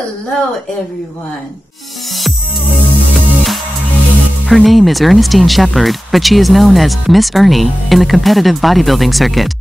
Hello, everyone. Her name is Ernestine Shepherd, but she is known as Miss Ernie in the competitive bodybuilding circuit.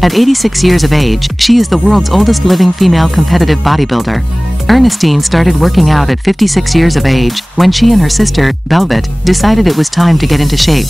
At 86 years of age, she is the world's oldest living female competitive bodybuilder. Ernestine started working out at 56 years of age, when she and her sister, Velvet, decided it was time to get into shape.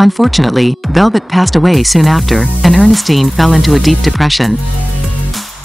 Unfortunately, Velvet passed away soon after, and Ernestine fell into a deep depression.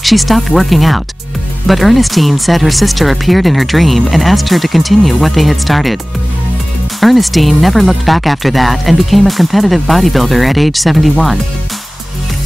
She stopped working out. But Ernestine said her sister appeared in her dream and asked her to continue what they had started. Ernestine never looked back after that and became a competitive bodybuilder at age 71.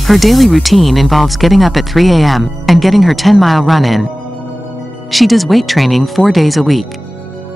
Her daily routine involves getting up at 3 a.m. and getting her 10-mile run in. She does weight training four days a week.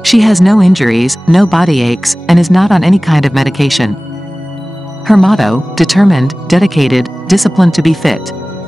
She has no injuries, no body aches, and is not on any kind of medication. Her motto, determined, dedicated, disciplined to be fit.